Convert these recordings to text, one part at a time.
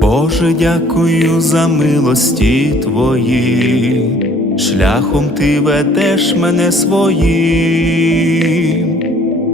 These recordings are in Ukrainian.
Боже, дякую за милості Твої, шляхом Ти ведеш мене своїм,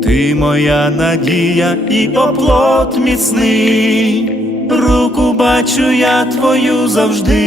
Ти моя надія і оплот міцний, руку бачу я Твою завжди.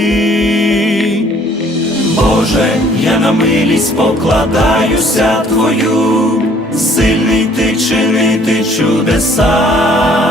Боже, я на милість покладаюся Твою, сильний ти чинити чудеса.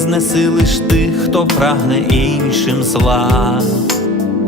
Знесилиш тих, хто прагне іншим зла,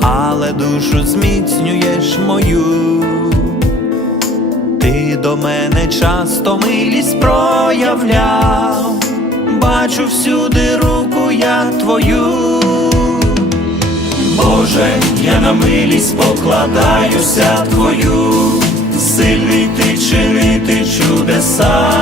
але душу зміцнюєш мою. Ти до мене часто милість проявляв, бачу всюди руку я твою. Боже, я на милість покладаюся твою, сильний ти чинити чудеса.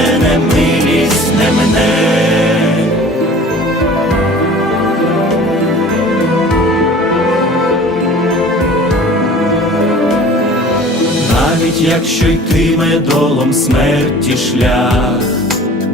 якщо йтиме долом смерті шлях,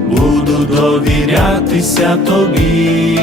буду довірятися тобі.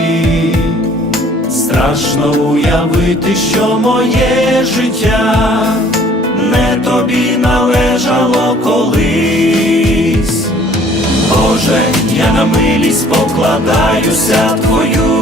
Страшно уявити, що моє життя не тобі належало колись. Боже, я на милість покладаюся твою,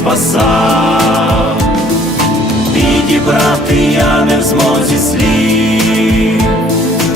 спасав підібрати я не в змозі слів,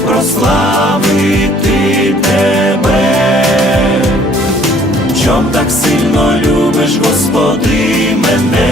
прославити тебе, чом так сильно любиш, Господи, мене.